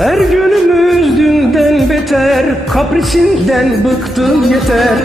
Her günümüz dünden beter Kaprisinden bıktım yeter.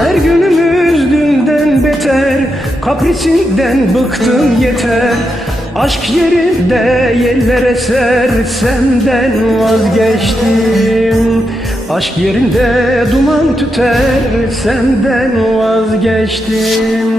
Her günümüz dünden beter Kaprisinden bıktım yeter. Aşk yerinde yeller eser Senden vazgeçtim. Aşk yerinde duman tüter Senden vazgeçtim.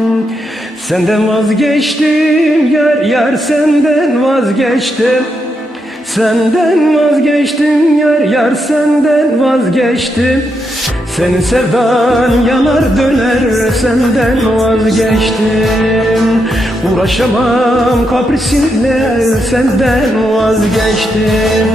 Senden vazgeçtim Yar yar senden vazgeçtim Senden vazgeçtim yar yar senden vazgeçtim. Senin sevdan yanar döner senden vazgeçtim. Uğraşamam kaprisinle senden vazgeçtim.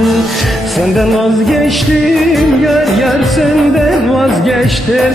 Senden vazgeçtim yar yar senden vazgeçtim.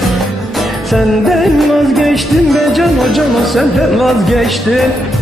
Senden vazgeçtim be can hocam senden vazgeçtim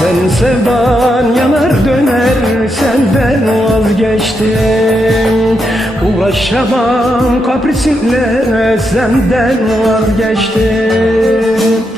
sen sevdan yanar döner senden vazgeçtim. Uğraşamam kaprisinle senden vazgeçtim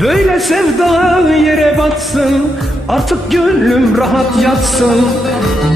Böyle sevda yere batsın Artık gönlüm rahat yatsın.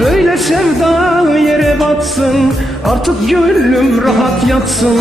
Böyle sevda yere batsın Artık gönlüm rahat yatsın.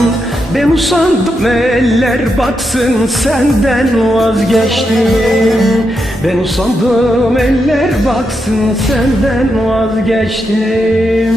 Ben usandım eller baksın Senden vazgeçtim. Ben usandım eller baksın Senden vazgeçtim.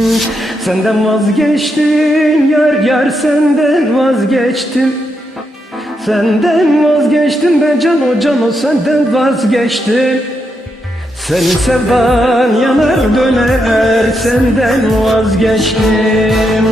Senden vazgeçtim Yar yar senden vazgeçtim Senden vazgeçtim ben can o can o senden vazgeçtim. Senin sevdan yanar döner senden vazgeçtim.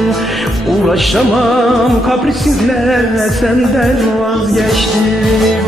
Uğraşamam kaprisinle senden vazgeçtim.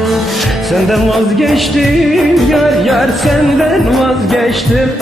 Senden vazgeçtim yar yar senden vazgeçtim.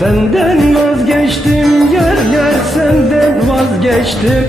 Senden vazgeçtim yar yar senden vazgeçtim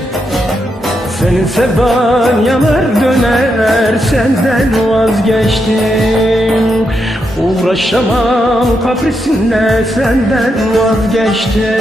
senin sevdan yanar döner senden vazgeçtim. Uğraşamam kaprisinle senden vazgeçtim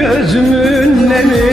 gözümün nemi?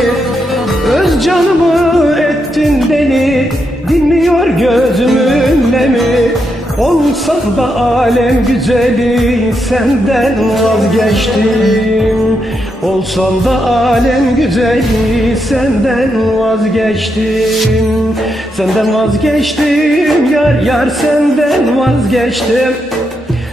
Öz canımı ettin deli Dinmiyor gözümün nemi? Olsan da alem güzeli Senden vazgeçtim. Olsam da alem güzeli senden vazgeçtim. Senden vazgeçtim yar yar senden vazgeçtim.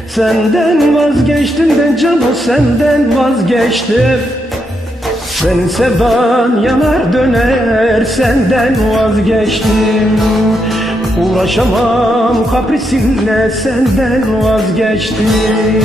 Senden vazgeçtim de canım senden vazgeçtim senin sevdan yanar döner senden vazgeçtim. Uğraşamam kaprisinle senden vazgeçtim.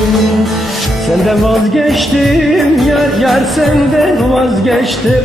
Senden vazgeçtim yar yar senden vazgeçtim.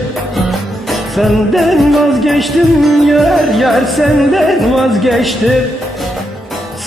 Senden vazgeçtim yar yar senden vazgeçtim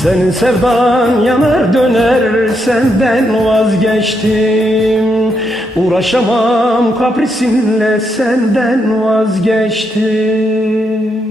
senin sevdan yanar döner senden vazgeçtim. Uğraşamam kaprisinle senden vazgeçtim